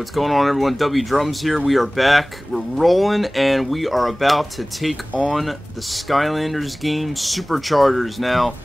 what's going on everyone? Wdrumz here. We are back. We're rolling and we are about to take on the Skylanders game Superchargers. Now,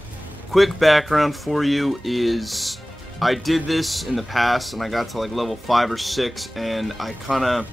quick background for you is I did this in the past and I got to like level 5 or 6 and I kind of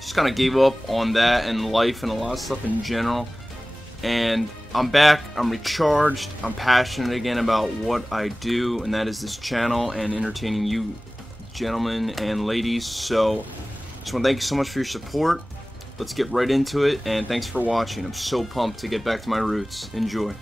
just kind of gave up on that and life and a lot of stuff in general. And I'm back, I'm recharged, I'm passionate again about what I do and that is this channel and entertaining you gentlemen and ladies. So, just want to thank you so much for your support. Let's get right into it, and thanks for watching. I'm so pumped to get back to my roots. Enjoy.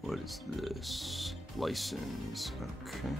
What is this? License. Okay.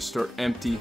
Gonna start empty.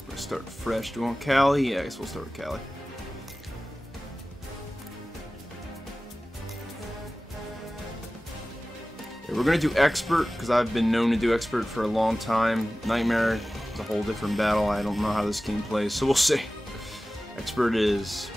We're gonna start fresh. Do we want Cali? Yeah, I guess we'll start with Cali. Yeah, we're gonna do expert because I've been known to do expert for a long time. Nightmare is a whole different battle. I don't know how this game plays, so we'll see. Expert is.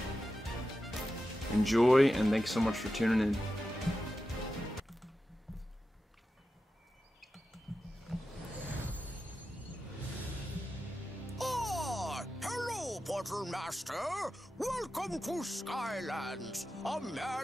Enjoy and thanks so much for tuning in.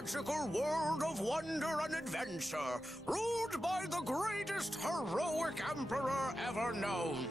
Magical world of wonder and adventure, ruled by the greatest heroic emperor ever known.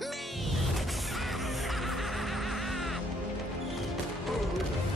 Me!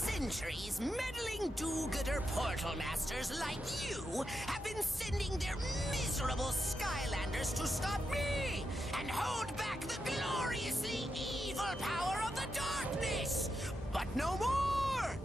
centuries, meddling do-gooder portal masters like you have been sending their miserable Skylanders to stop me and hold back the gloriously evil power of the darkness. But no more!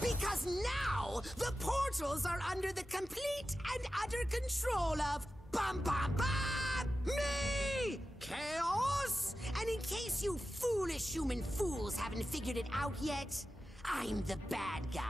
Because now the portals are under the complete and utter control of Bum Bum Bum! Me! Kaos! And in case you foolish human fools haven't figured it out yet, I'm the bad guy.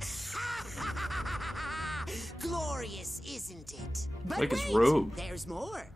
Glorious, isn't it? But Like his wait, robe. there's more.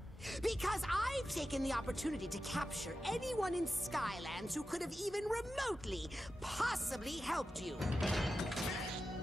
Because I've taken the opportunity to capture anyone in Skylands who could have even remotely, possibly helped you.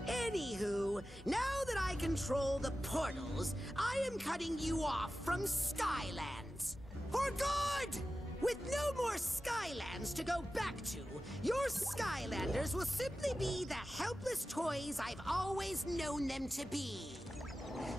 Anywho, now that I control the portals, I am cutting you off from Skylands. For good! With no more Skylands to go back to, your Skylanders will simply be the helpless toys I've always known them to be.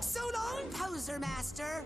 So long, Poser Master.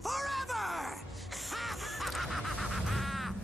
Forever!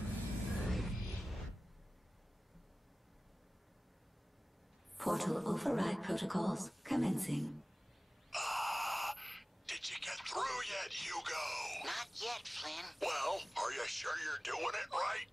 Portal override protocols commencing. Did you get through yet, Hugo? Not yet, Flynn. Well, are you sure you're doing it right?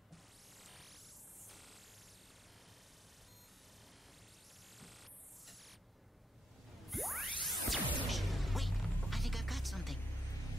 Wait, I think I've got something.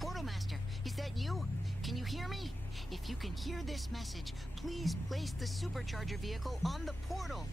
Portal Master, is that you? Can you hear me? If you can hear this message, please place the supercharger vehicle on the portal.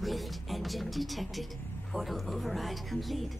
Rift engine detected. Portal override complete.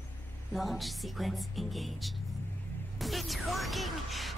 Launch sequence engaged. It's working!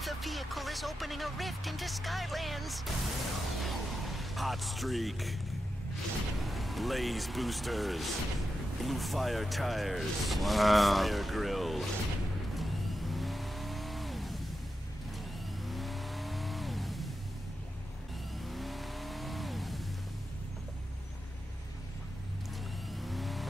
The vehicle is opening a rift into Skylands. Hot streak. Blaze boosters. Blue fire tires. Wow. Fire grill.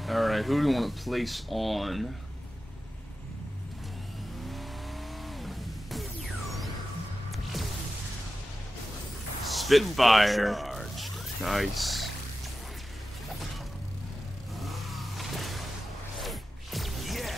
Alright, who do we want to place on? Spitfire. Nice. Yeah.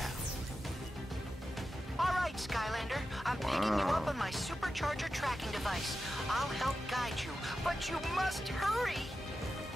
All right, Skylander. I'm wow. picking you up on my supercharger tracking device. I'll help guide you, but you must hurry.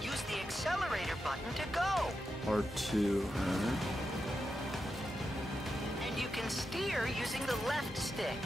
Use the accelerator button to go. R2, huh? And you can steer using the left stick.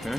Okay.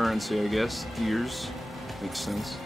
Currency, I guess. Gears. Makes sense.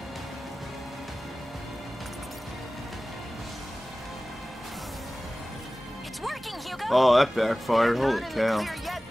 It's working, Hugo. Oh, that backfired. Holy cow. yet,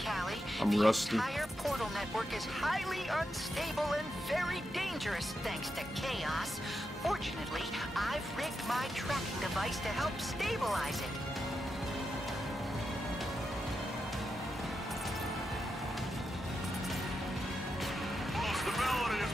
I'm the rusty. entire portal network is highly unstable and very dangerous thanks to Kaos. Fortunately, I've rigged my tracking device to help stabilize it.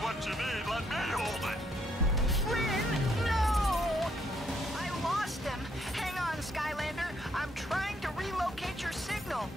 What you need. Let me hold it. Flynn, no! I lost him. Hang on, Skylander. I'm trying to relocate your signal.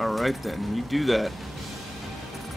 Alright then, you do that.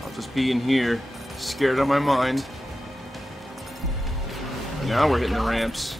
I'll just be in here, scared out of my mind. Now we're hitting the ramps.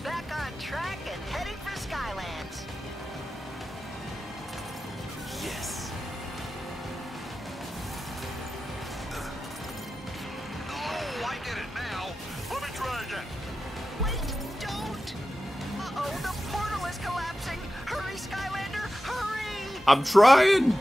I'm trying!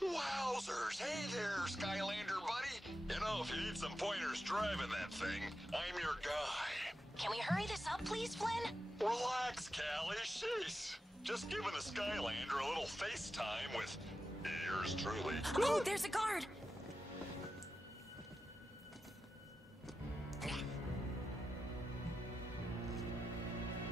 Wowzers. Hey there, Skylander buddy. You know, if you need some pointers driving that thing, I'm your guy. Can we hurry this up, please, Flynn? Relax, Cali. Sheesh. Just giving the Skylander a little FaceTime with yours truly. Oh, there's a guard.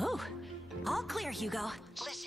Oh, all clear, Hugo. Listen,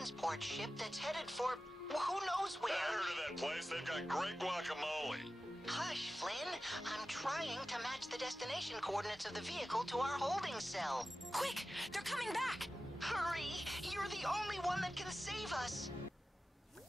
transport ship that's headed for who knows I where. heard of that place. They've got great guacamole. Hush, Flynn. I'm trying to match the destination coordinates of the vehicle to our holding cell. Quick, they're coming back. Hurry! You're the only one that can save us.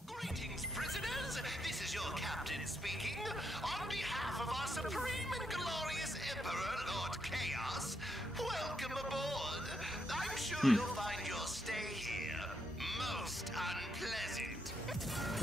Greetings, prisoners. This is your captain speaking. On behalf of our supreme and glorious Emperor, Lord Kaos, welcome aboard. I'm sure hmm. you'll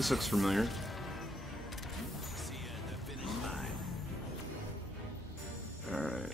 This looks familiar. Alright.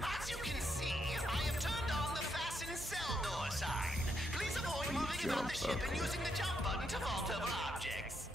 As you can see, I have turned on the fasten cell door sign. Please avoid moving about the ship and using the jump button to vault over objects.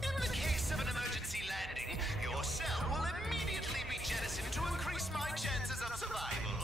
In the case of an emergency landing, your cell will immediately be jettisoned to increase my chances of survival.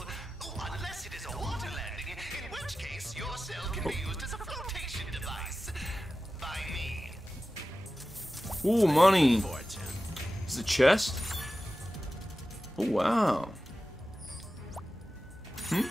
Cell can be used as a flotation device. By me. Ooh, money! Is it chest? Oh, wow. Hmm?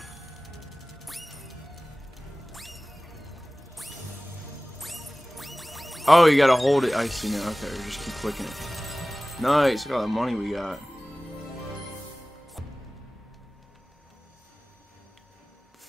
Oh, you gotta hold it. I see now. Okay, just keep clicking it. Nice. Look at all that money we got.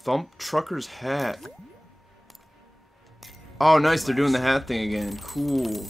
Thump Trucker's hat. Oh, nice. They're doing the hat thing again. Cool.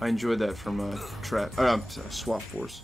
I enjoyed that from uh, Trap. Uh, Swap Force.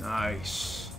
Nice.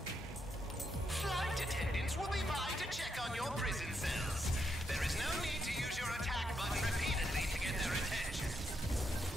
Flight attendants will be by to check on your prison cells. There is no need to use your attack button repeatedly to get their attention.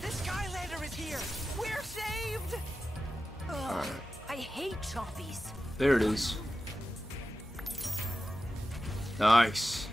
The Skylander is here. We're saved. Ugh, I hate chompies. There it is. Nice.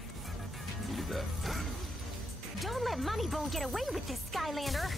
Needed that. Don't let Moneybone get away with this, Skylander.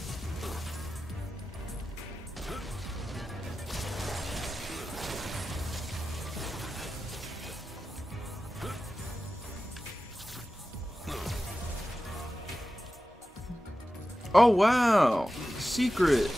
Oh wow! Secret!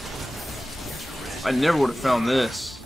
I never would have found this.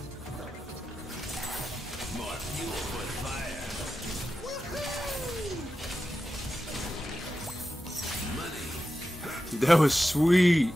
Dude, that was sweet.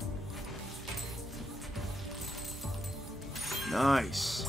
Nice.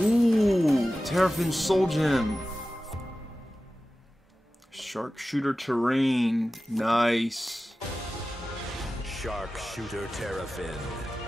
Ooh, Terrafin Soul Gem. Sharpshooter terrain. Nice. Shark Shooter Terrafin.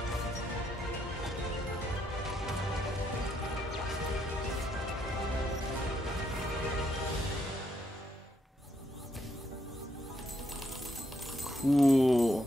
Report.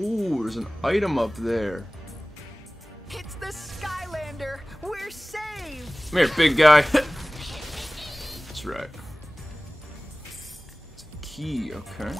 Ooh, there's an item up there. It's the Skylander! We're saved! Come here, big guy. That's right. It's a key, okay.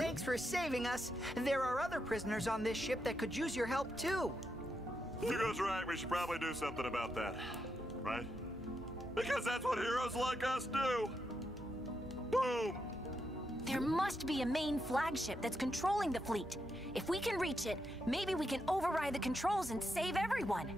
Thanks for saving us. There are other prisoners on this ship that could use your help too. Hugo's right. We should probably do something about that. Right? Because that's what heroes like us do. Boom! There must be a main flagship that's controlling the fleet. If we can reach it, maybe we can override the controls and save everyone.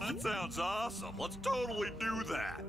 That sounds awesome. Let's totally do that.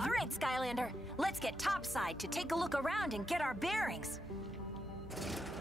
All right, Skylander, let's get topside to take a look around and get our bearings.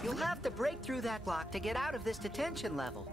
You'll have to break through that lock to get out of this detention level.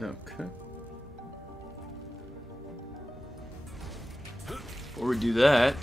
Okay. Before we do that,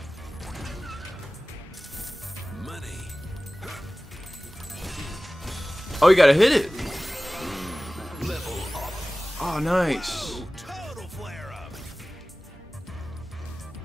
Money. oh, you gotta hit it. Level up. Oh, nice. Total flare up.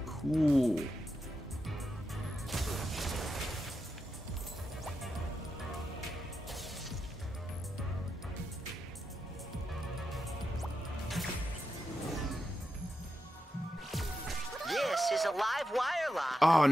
Cool.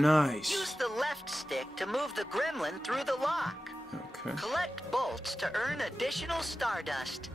Nice. Use the left stick to move the gremlin through the lock. Okay. Collect bolts to earn additional stardust.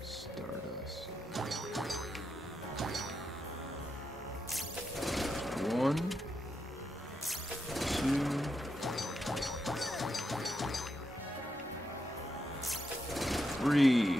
Stardust. One, two, three.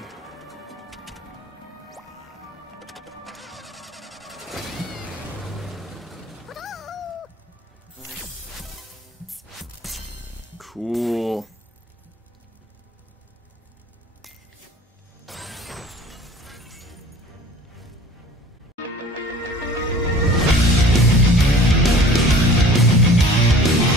Fui.